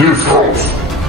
this house,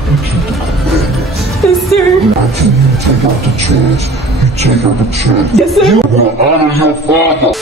you keep the commandments. Yes, sir. Until you take out the trash, you take out the trash. Yes, sir. You will honor your father.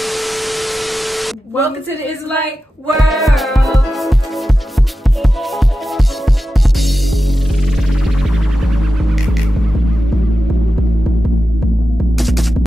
Welcome to the Israelite world.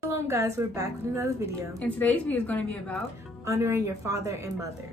Hello guys, we're back with another video. And today's video is going to be about Honoring your father and mother.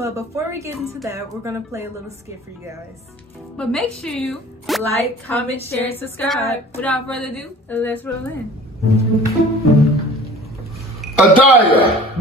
But before we get into that, we're gonna play a little skit for you guys. But make sure you Like, comment, share, and subscribe. Without further ado, let's roll in. Adaya!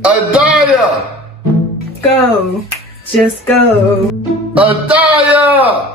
Adaya! Go, just go, Adaya!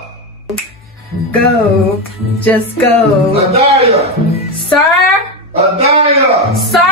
go, just go. Adaya! Sir, Adaya! sir.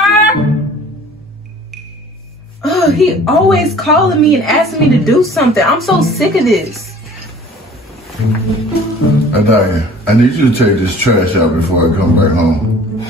He always calling me and asking me to do something. I'm so sick of this. Adaya, I need you to take this trash out before I come back home.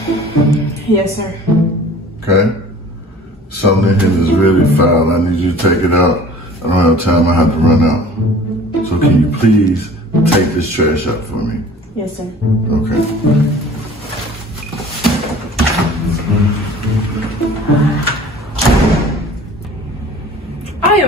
Yes, sir. Okay? Something in here is really foul. I need you to take it out. I don't have time. I have to run out. So can you please take this trash out for me? Yes, sir. Okay.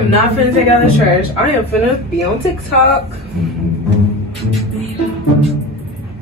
Am not finna take out the trash. I am finna be on TikTok.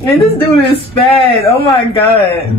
And this dude is fat. Oh my god.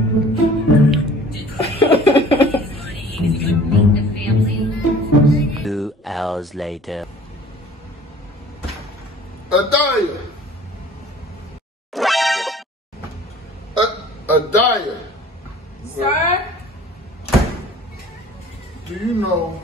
Two hours later. Adaya! A- Adaya, Sir? do you know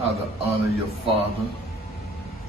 how to honor your father?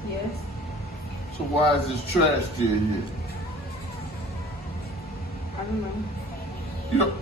Yes. So why is this trash still here? I don't know. You don't,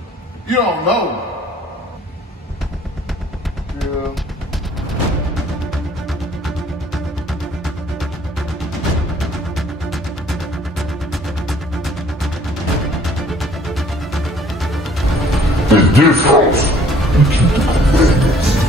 you don't know. Yeah. In this house, you keep the commandments.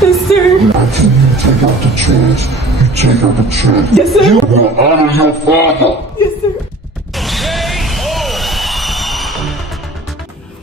Yes, sir. Until you take out the trash, you take out the trash. Yes, sir. You will honor your father. Yes, sir.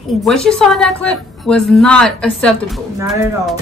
What you saw in that clip was not acceptable. Not at all.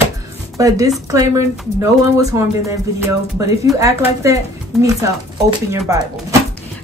But disclaimer, no one was harmed in that video. But if you act like that, you need to open your Bible.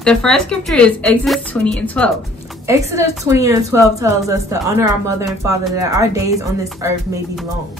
The first scripture is Exodus 20 and 12. Exodus 20 and 12 tells us to honor our mother and father that our days on this earth may be long.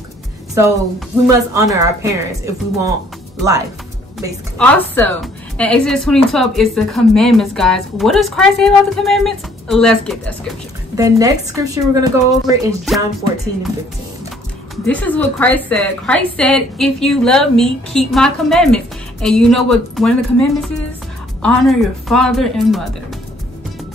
So we must honor our parents if we want life, basically. Also, in Exodus 20 and 12 is the commandments, guys. What does Christ say about the commandments? Let's get that scripture. The next scripture we're going to go over is John 14 and 15. This is what Christ said. Christ said, If you love me, keep my commandments. And you know what one of the commandments is? Honor your father and mother.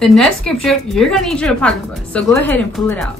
The next scripture, you're going to need your Apocrypha. So go ahead and pull it out.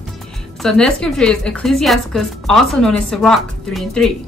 So the next scripture is Ecclesiasticus, also known as Sirach 3 and 3.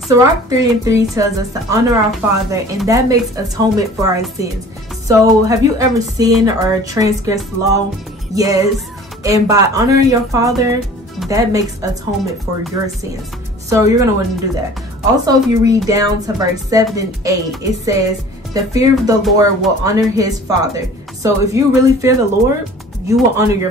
Sirach 3 and 3 tells us to honor our father, and that makes atonement for our sins. So, have you ever sinned or transgressed the law? Yes. And by honoring your father, that makes atonement for your sins. So, you're going to want to do that. Also, if you read down to verse 7 and 8, it says, The fear of the Lord will honor his father. So, if you really fear the Lord, you will honor your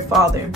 father.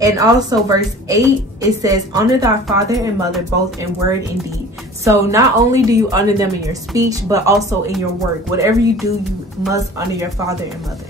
And also, verse 8, it says, Honor thy father and mother both in word and deed. So, not only do you honor them in your speech, but also in your work. Whatever you do, you must honor your father and mother.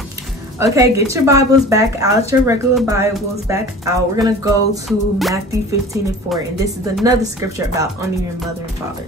Okay, get your Bibles back out, your regular Bibles back out. We're going to go to Matthew 15 and 4. And this is another scripture about honoring your mother and father.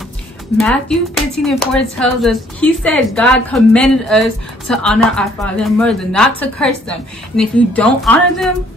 Matthew 15 and 4 tells us, He said God commanded us to honor our father and mother, not to curse them. And if you don't honor them,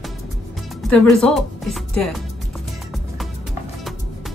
the result is death.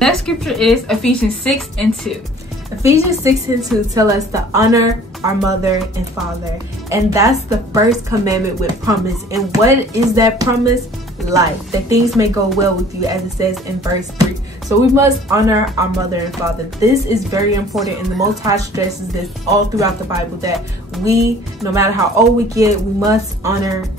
Next scripture is Ephesians 6 and 2. Ephesians 6 and 2 tell us to honor our mother and father. And that's the first commandment with promise. And what is that promise? Life. That things may go well with you, as it says in verse 3. So we must honor our mother and father. This is very important, and the Most High stresses this all throughout the Bible that we, no matter how old we get, we must honor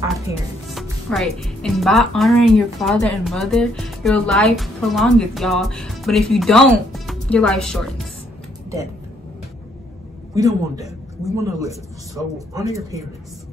our parents. Right. And by honoring your father and mother, your life prolongeth, y'all. But if you don't, your life shortens. Death. We don't want that. We want to live. So honor your parents.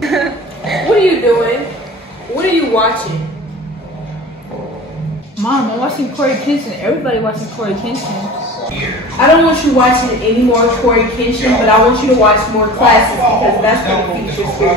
what are you doing? What are you watching? Mom, I'm watching Cory Kenshin. Everybody watching Cory Kenshin. I don't want you watching any more Cory Kenshin, but I want you to watch more classes because that's going to feature school.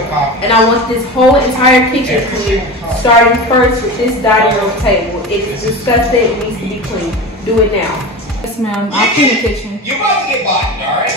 And I want this whole entire kitchen clean, starting first with this dining room table. It's disgusting. It needs to be clean. Do it now. Yes, ma'am. I'll clean the kitchen. You're about to get bought, alright?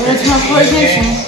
Where's my Cory Kenshin?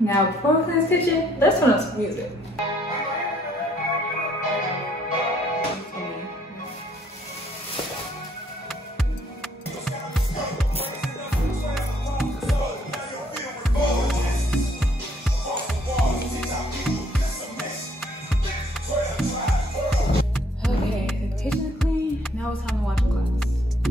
Now, before we clean this kitchen, let's turn on some music.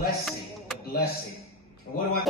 blessing, blessing. And what do I?